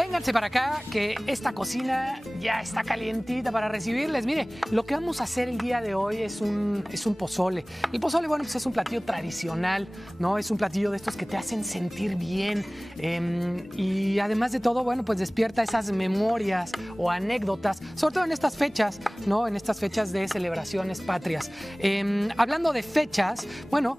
Vénganse para acá, que esta cocina ya está calientita para recibirles. Mire, lo que vamos a hacer el día de hoy es un, es un pozole. El pozole, bueno, pues es un platillo tradicional, ¿no? Es un platillo de estos que te hacen sentir bien. em, y además de todo, bueno, pues despierta esas memorias o anécdotas, sobre todo en estas fechas, ¿no? En estas fechas de celebraciones patrias. Em, hablando de fechas, bueno,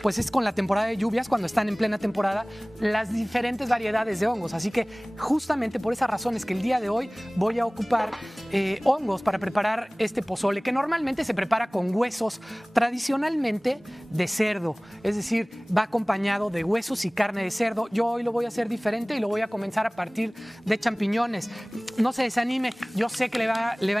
pues es con la temporada de lluvias, cuando están en plena temporada, las diferentes variedades de hongos. Así que justamente por esas razones que el día de hoy voy a ocupar eh, hongos para preparar este pozole, que normalmente se prepara con huesos, tradicionalmente de cerdo, es decir, va acompañado de huesos y carne de cerdo. Yo hoy lo voy a hacer diferente y lo voy a comenzar a partir de champiñones. No se desanime, yo sé que le va, le va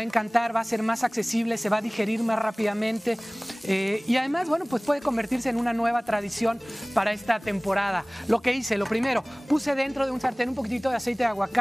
a encantar, va a ser más accesible, se va a digerir más rápidamente eh, y además, bueno, pues puede convertirse en una nueva tradición para esta temporada. Lo que hice, lo primero, puse dentro de un sartén un poquitito de aceite de aguacate.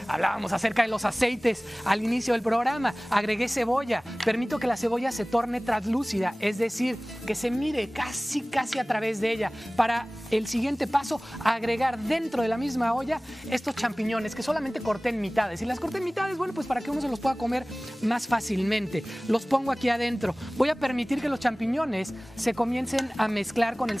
Hablábamos acerca de los aceites al inicio del programa. Agregué cebolla. Permito que la cebolla se torne translúcida, es decir, que se mire casi, casi a través de ella. Para el siguiente paso, agregar dentro de la misma olla estos champiñones que solamente corté en mitades. Y las corté en mitades, bueno, pues para que uno se los pueda comer más fácilmente. Los pongo aquí adentro. Voy a permitir que los champiñones se comiencen a mezclar con el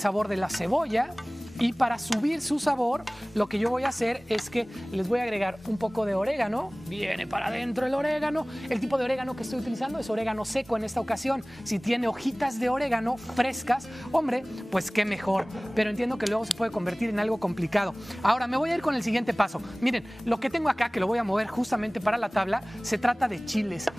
sabor de la cebolla. Y para subir su sabor, lo que yo voy a hacer es que les voy a agregar un poco de orégano. Viene para adentro el orégano. El tipo de orégano que estoy utilizando es orégano seco en esta ocasión. Si tiene hojitas de orégano frescas, hombre, pues qué mejor. Pero entiendo que luego se puede convertir en algo complicado. Ahora me voy a ir con el siguiente paso. Miren, lo que tengo acá, que lo voy a mover justamente para la tabla, se trata de chiles.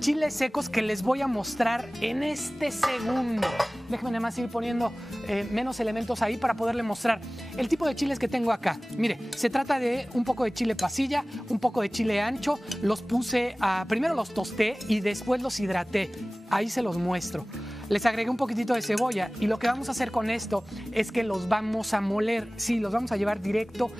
Chiles secos que les voy a mostrar en este segundo. Déjenme nada más ir poniendo eh, menos elementos ahí para poderle mostrar. El tipo de chiles que tengo acá, mire, se trata de un poco de chile pasilla, un poco de chile ancho. Los puse primero los tosté y después los hidraté. Ahí se los muestro. Les agregué un poquitito de cebolla y lo que vamos a hacer con esto es que los vamos a moler, sí, los vamos a llevar directo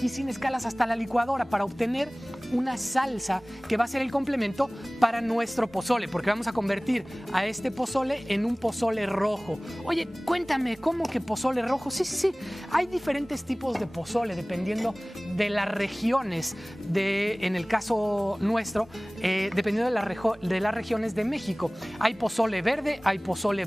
y sin escalas hasta la licuadora para obtener una salsa que va a ser el complemento para nuestro pozole, porque vamos a convertir a este pozole en un pozole rojo. Oye, cuéntame, ¿cómo que pozole rojo? Sí, sí, sí, hay diferentes tipos de pozole dependiendo de las regiones, de, en el caso nuestro, eh, dependiendo de, la de las regiones de México. Hay pozole verde, hay pozole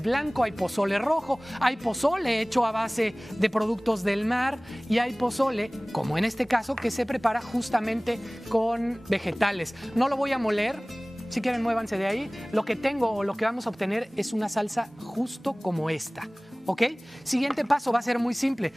blanco, hay pozole rojo, hay pozole hecho a base de productos del mar y hay pozole, como en este caso, que se prepara justamente con vegetales. No lo voy a moler, si quieren, muévanse de ahí. Lo que tengo o lo que vamos a obtener es una salsa justo como esta. ¿Ok? Siguiente paso va a ser muy simple.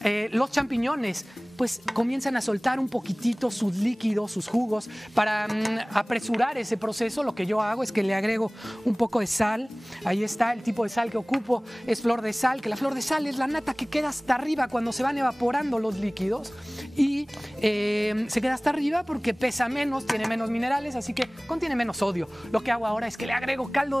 Eh, los champiñones, pues comienzan a soltar un poquitito sus líquidos, sus jugos. Para mm, apresurar ese proceso, lo que yo hago es que le agrego un poco de sal. Ahí está el tipo de sal que ocupo, es flor de sal, que la flor de sal es la nata que queda hasta arriba cuando se van evaporando los líquidos. Y eh, se queda hasta arriba porque pesa menos, tiene menos minerales, así que contiene menos sodio. Lo que hago ahora es que le agrego caldo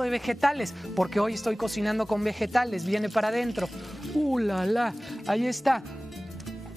de vegetales, porque hoy estoy cocinando con vegetales, viene para adentro. ¡Uh, la, la! Ahí está.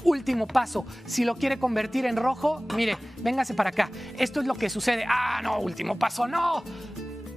Último paso, si lo quiere convertir en rojo, mire, véngase para acá. Esto es lo que sucede. Ah, no, último paso, no.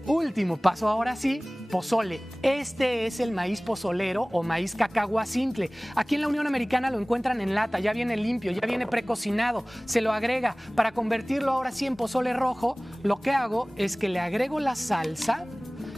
Último paso, ahora sí, pozole. Este es el maíz pozolero o maíz cacahuacintle. Aquí en la Unión Americana lo encuentran en lata, ya viene limpio, ya viene precocinado, se lo agrega. Para convertirlo ahora sí en pozole rojo, lo que hago es que le agrego la salsa,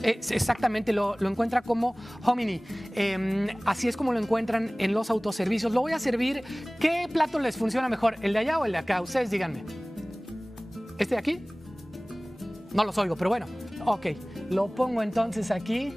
es exactamente, lo, lo encuentra como hominy. Eh, así es como lo encuentran en los autoservicios. Lo voy a servir. ¿Qué plato les funciona mejor? ¿El de allá o el de acá? Ustedes díganme. ¿Este de aquí? No los oigo, pero bueno. Ok, lo pongo entonces aquí.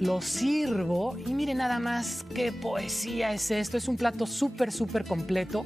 Lo sirvo y miren nada más qué poesía es esto. Es un plato súper, súper completo.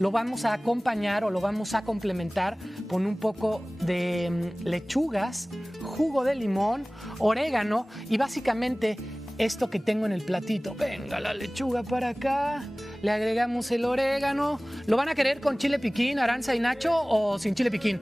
Lo vamos a acompañar o lo vamos a complementar con un poco de mm, lechugas, jugo de limón, orégano y básicamente esto que tengo en el platito. Venga la lechuga para acá, le agregamos el orégano. ¿Lo van a querer con chile piquín, aranza y nacho o sin chile piquín?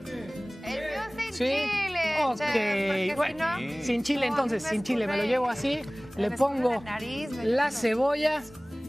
El mío sin Sí. chile, Ok, bueno, si no... sin chile no, entonces, sin chile, me lo llevo así, me le pongo la nariz, cebolla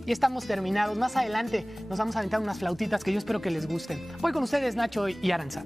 y estamos terminados. Más adelante nos vamos a aventar unas flautitas que yo espero que les gusten. Voy con ustedes, Nacho y Aranza.